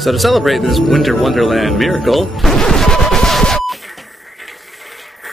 So to celebrate this winter wonderland miracle,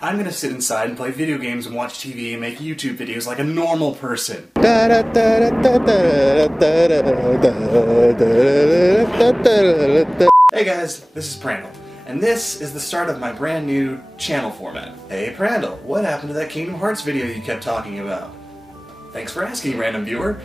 I'm gonna sit inside and play video games and watch TV and make YouTube videos like a normal person. Hey guys, this is Prandall, and this is the start of my brand new channel format. Hey Prandall, what happened to that Kingdom Hearts video you kept talking about? Thanks for asking, random viewer.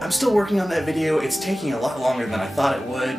I'm still working on that video, it's taking a lot longer than I thought it would,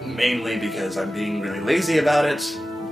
mainly because I'm being really lazy about it,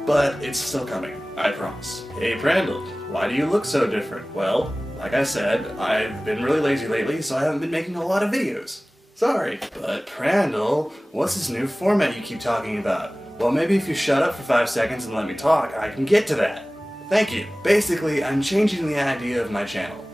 but it's still coming, I promise. Hey Prandall, why do you look so different? Well, like I said, I've been really lazy lately, so I haven't been making a lot of videos. Sorry. But Prandall, what's this new format you keep talking about? Well, maybe if you shut up for five seconds and let me talk, I can get to that. Thank you. Basically, I'm changing the idea of my channel.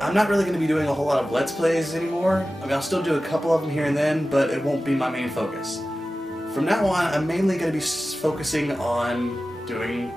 I'm not really going to be doing a whole lot of Let's Plays anymore. I mean, I'll still do a couple of them here and then, but it won't be my main focus. From now on, I'm mainly going to be focusing on doing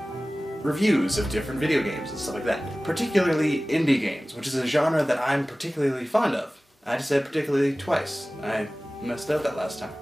reviews of different video games and stuff like that. Particularly indie games, which is a genre that I'm particularly fond of. I just said particularly twice. I messed up that last time.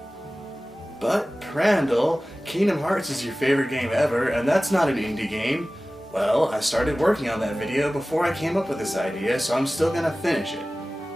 But, Prandall, Kingdom Hearts is your favorite game ever, and that's not an indie game. Well, I started working on that video before I came up with this idea, so I'm still gonna finish it.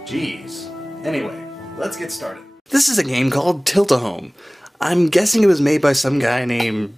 Jeez. Anyway, let's get started. This is a game called Tilt-A-Home. I'm guessing it was made by some guy named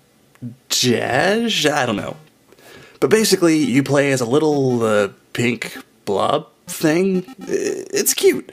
Jaj? I don't know. But basically, you play as a little uh, pink blob thing. It's cute.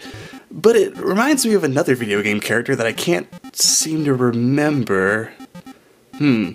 But it reminds me of another video game character that I can't seem to remember. Hmm.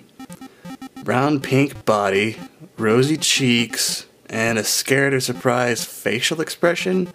Round pink body, rosy cheeks, and a scared or surprised facial expression?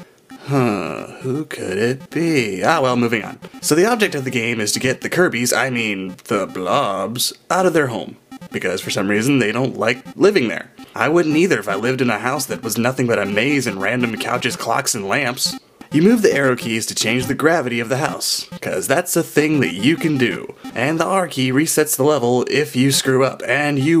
Huh, who could it be? Ah, well, moving on. So the object of the game is to get the Kirby's, I mean, the blobs, out of their home because for some reason they don't like living there. I wouldn't either if I lived in a house that was nothing but a maze and random couches, clocks, and lamps. You move the arrow keys to change the gravity of the house, because that's a thing that you can do. And the R key resets the level if you screw up, and you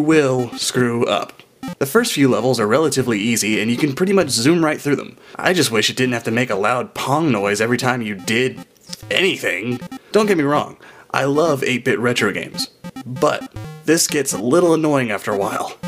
will screw up. The first few levels are relatively easy, and you can pretty much zoom right through them. I just wish it didn't have to make a loud pong noise every time you did anything. Don't get me wrong, I love 8 bit retro games. But this gets a little annoying after a while.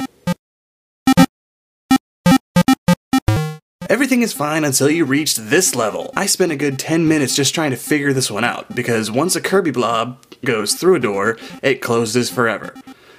Everything is fine until you reach this level. I spent a good 10 minutes just trying to figure this one out, because once a Kirby blob goes through a door, it closes forever.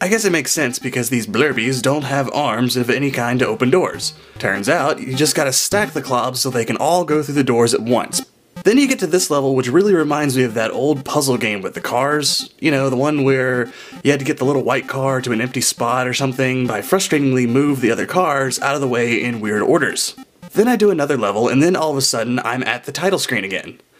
I guess it makes sense because these blurbies don't have arms of any kind to open doors. Turns out, you just gotta stack the clobs so they can all go through the doors at once, then you get to this level, which really reminds me of that old puzzle game with the cars. You know, the one where you had to get the little white car to an empty spot or something by frustratingly move the other cars out of the way in weird orders. Then I do another level, and then all of a sudden, I'm at the title screen again.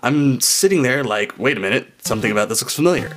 I'm sitting there like, wait a minute, something about this looks familiar.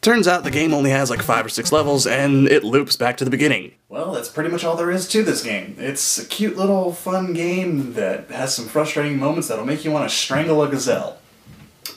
Turns out the game only has like five or six levels, and it loops back to the beginning. Well, that's pretty much all there is to this game. It's a cute little fun game that has some frustrating moments that'll make you want to strangle a gazelle.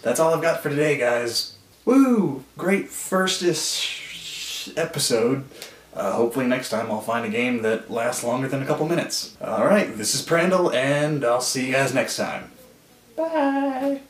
That's all I've got for today, guys. Woo! Great first-ish episode. Uh, hopefully next time I'll find a game that lasts longer than a couple minutes. Alright, this is Prandall, and I'll see you guys next time. Bye!